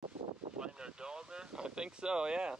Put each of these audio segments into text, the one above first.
Find our dog there? I think so, yeah.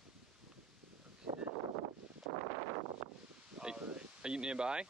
Okay. Hey. Alright. Are you nearby?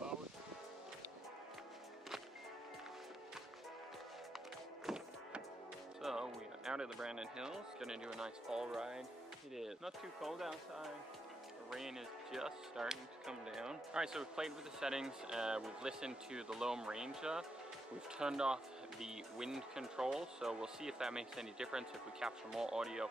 So we are out of the Brandon Hills, gonna do a nice fall ride. It is not too cold outside. The rain is just starting to come down. All right, so we've played with the settings. Uh, we've listened to the Loam Ranger. We've turned off the wind control, so we'll see if that makes any difference, if we capture more audio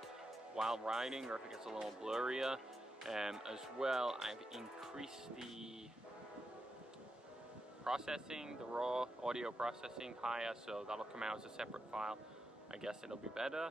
while riding or if it gets a little blurrier. Um, as well, I've increased the processing, the raw audio processing higher, so that'll come out as a separate file. I guess it'll be better.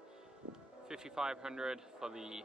5500 for the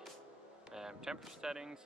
um, temperature settings.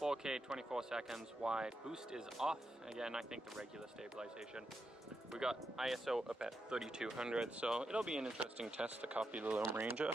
4K 24 seconds wide. Boost is off. Again, I think the regular stabilization. We got ISO up at 3200, so it'll be an interesting test to copy the Loam Ranger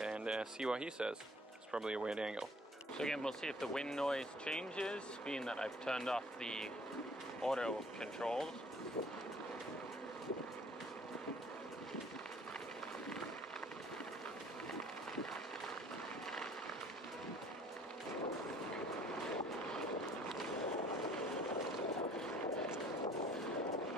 and uh, see what he says. It's probably a weird angle. So again, we'll see if the wind noise changes, being that I've turned off the auto controls.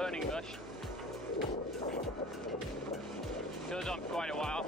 Burning Bush. Goes on for quite a while.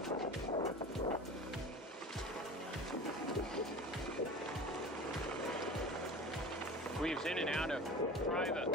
Weaves in and out of private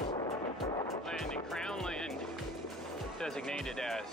land and crown land designated as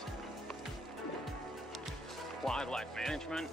wildlife management.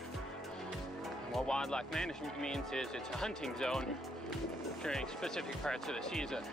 What wildlife management means is it's a hunting zone during specific parts of the season.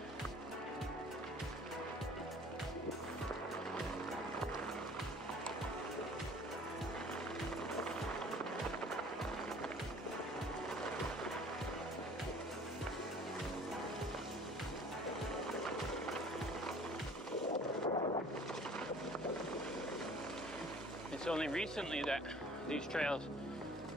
Only recently that these trails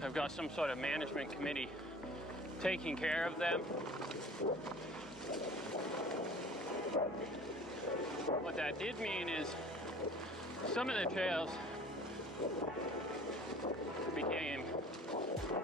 have got some sort of management committee taking care of them. What that did mean is some of the trails became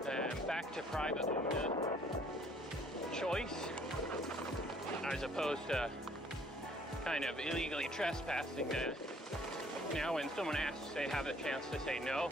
um, back to private owner choice as opposed to kind of illegally trespassing them now when someone asks, they have a chance to say no.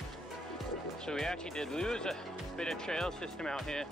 So we actually did lose a bit of trail system out here.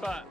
But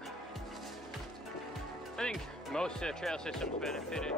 I think most of the trail systems benefited.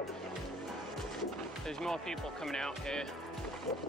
There's more people coming out here.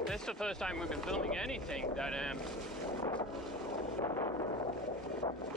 This is the first time we've been filming anything that um,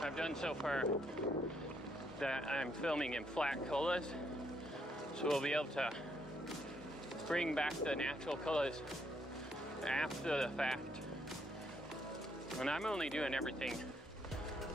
I've done so far that I'm filming in flat colors. So we'll be able to bring back the natural colors after the fact. And I'm only doing everything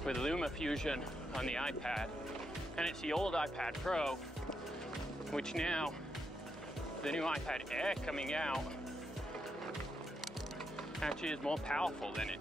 with LumaFusion on the iPad. And it's the old iPad Pro, which now, the new iPad Air coming out, actually is more powerful than it.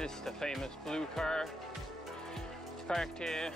This is the famous blue car. It's parked here.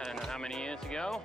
I don't know how many years ago.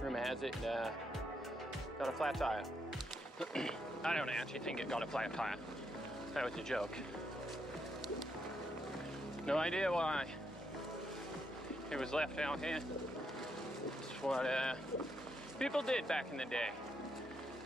Rumor has it uh, got a flat tire. I don't actually think it got a flat tire. That was a joke. No idea why it was left out here. It's what uh, people did back in the day.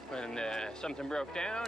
When uh, something broke down,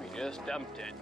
we just dumped it.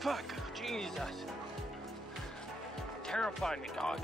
Fuck, Jesus. Terrified me, dog.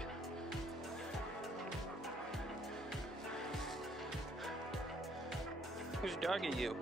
Whose dog are you?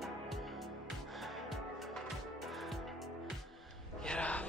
Get off.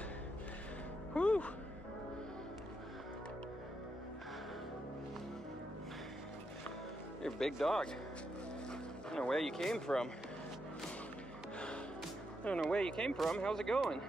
Whew. You're a big dog. I don't know where you came from. I don't know where you came from. How's it going?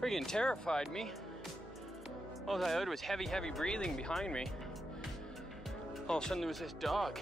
Freaking terrified me. All I heard was heavy, heavy breathing behind me. All of a sudden there was this dog.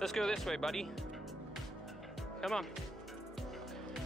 Let's go this way, buddy. Come on.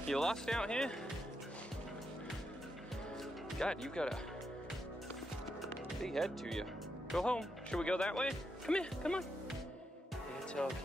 You lost out here? God, you've got a big head to you. Go home. Should we go that way? Come here, come on. It's okay.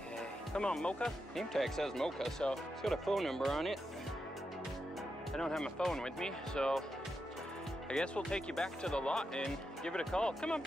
Come on, Mocha. Name tag says Mocha, so it's got a phone number on it. I don't have my phone with me, so I guess we'll take you back to the lot and give it a call. Come on.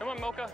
Come on, Mocha.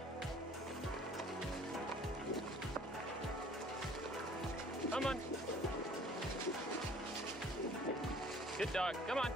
Come on. Good dog. Come on.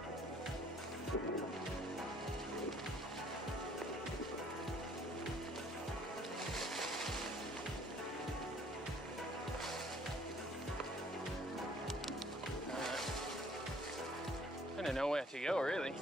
Go, really.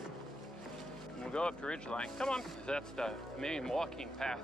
We'll go up to Ridgeline. Come on. That's the main walking path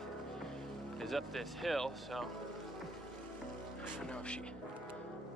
is up this hill, so I don't know if she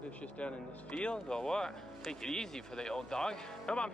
lives just down in this field or what. Take it easy for the old dog. Come on.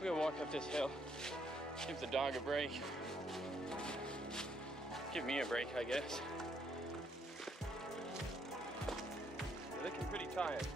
We're gonna walk up this hill. Give the dog a break. Give me a break, I guess. You're looking pretty tired.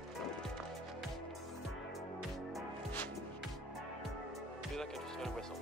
Feel like I just got a whistle.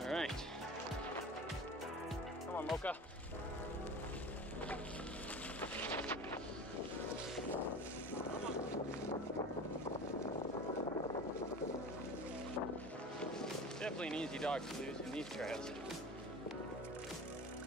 All right. Come on, Mocha. Definitely an easy dog to lose in these trails.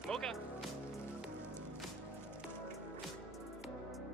Mocha.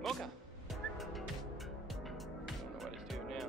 Mocha. I don't know what he's doing now.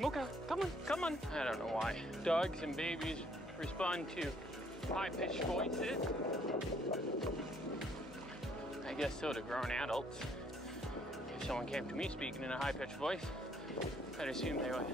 Mocha, come on, come on. I don't know why. Dogs and babies respond to high-pitched voices. I guess so to grown adults. If someone came to me speaking in a high-pitched voice, I'd assume they were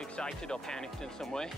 excited or panicked in some way.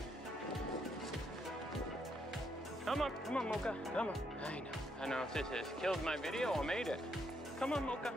Come on, come on, Mocha, come on. I know, I know if this has killed my video or made it. Come on, Mocha.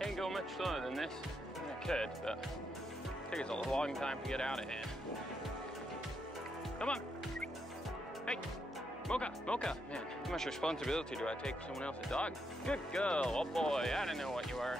can't go much slower than this. I, I could, but it takes a long time to get out of here. Come on. Hey, Mocha, Mocha. Man, how much responsibility do I take for someone else's dog? Good girl. Oh boy, I don't know what you are.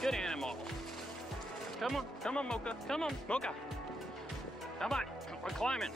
Good animal. Come on, come on, Mocha. Come on, Mocha. Come on, we're climbing.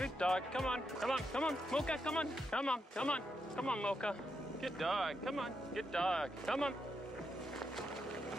Good dog. Come on, come on, come on, Mocha. Come on, come on, come on, come on, Mocha. Good dog. Come on, good dog. Come on.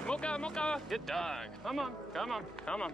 Mocha, Mocha. Good dog. Come on, come on, come on.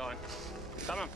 Going. Come on.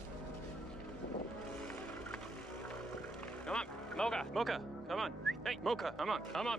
Come on, Mocha, Mocha, come on. Hey, Mocha, come on, come on.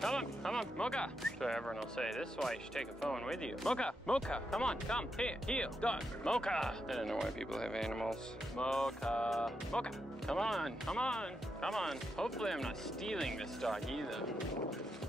Come on, come on, Mocha. So everyone will say, this is why you should take a phone with you. Mocha, Mocha, come on, come, here, heel, dog, Mocha. I don't know why people have animals. Mocha, Mocha, come on, come on, come on. Hopefully I'm not stealing this dog either.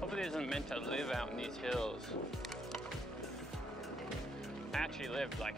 Hopefully it isn't meant to live out in these hills. I actually lived like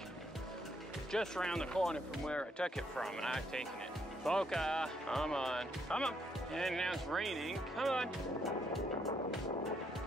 just around the corner from where I took it from and I've taken it. Mocha, come on, come on. And now it's raining, come on.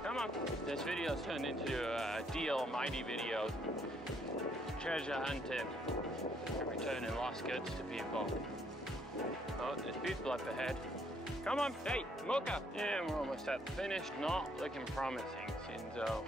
Come on. This video's turned into a DALLMYD video. Treasure hunting. Returning lost goods to people. Oh, there's people up ahead. Come on, hey, Mocha. Yeah, we're almost at the finish. Not looking promising, Sinzo.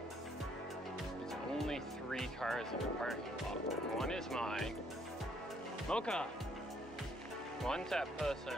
There's only three cars in the parking lot. One is mine. Mocha. One's that person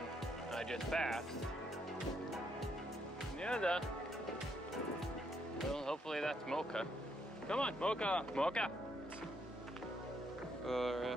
I just passed. And the other well, hopefully that's Mocha. Come on, Mocha, Mocha. Alright. Uh,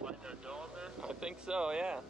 Find our dogger. I think so, yeah.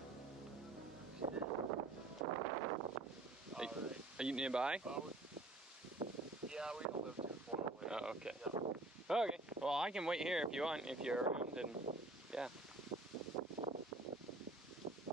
All right. Are you nearby? Uh, we- yeah, we don't live too far away. Oh, okay. Yeah. Okay. Well, I can wait here if you want, if you're around, and yeah.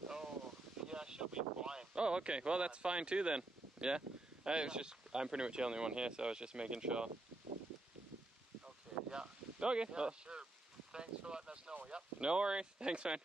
Oh, yeah, she'll be fine. Oh, okay. Well, that's fine too then. Yeah. I was just, I'm pretty much the only one here, so I was just making sure. Okay, yeah. Okay. Yeah, Well, sure. Thanks for letting us know. Yep. no worries. Thanks, man.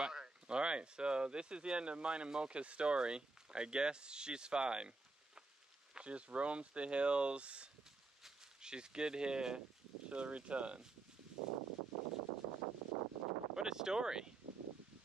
All right. All right, so this is the end of mine and Mocha's story. I guess she's fine. She just roams the hills. She's good here. She'll return. What a story.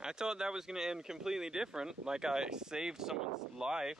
I thought that was going to end completely different, like I saved someone's life.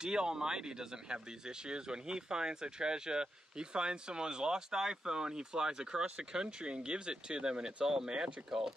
DALLMYD doesn't have these issues. When he finds a treasure, he finds someone's lost iPhone, he flies across the country and gives it to them, and it's all magical.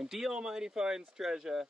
When DALLMYD finds treasure,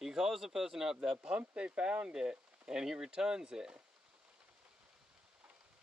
he calls the person up, the pump they found it, and he returns it.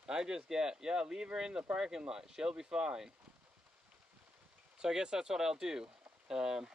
I just get, yeah, leave her in the parking lot. She'll be fine. So I guess that's what I'll do. Um,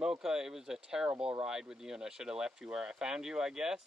Mocha, it was a terrible ride with you, and I should have left you where I found you, I guess.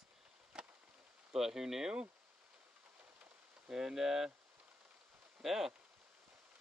But who knew? And, uh, yeah.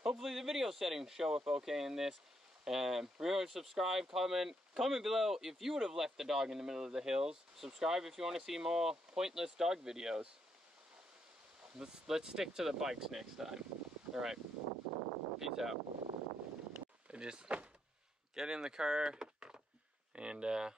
Hopefully the video settings show up okay in this. Um, remember to subscribe, comment, comment below if you would have left the dog in the middle of the hills. Subscribe if you want to see more pointless dog videos. Let's let's stick to the bikes next time. All right, peace out. I just get in the car and uh,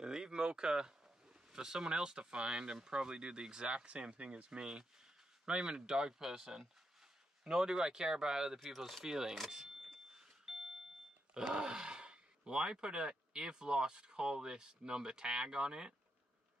leave Mocha for someone else to find and probably do the exact same thing as me. I'm not even a dog person. Nor do I care about other people's feelings. Ugh. Why put a if lost call this number tag on it?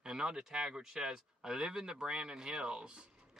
And not a tag which says, I live in the Brandon Hills,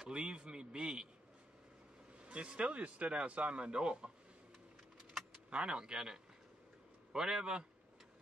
leave me be. It still just stood outside my door. I don't get it. Whatever.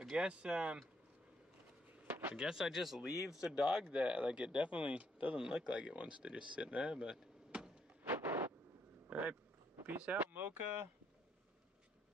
I guess, um, I guess I just leave the dog there. Like, it definitely doesn't look like it wants to just sit there, but. Alright, peace out, Mocha.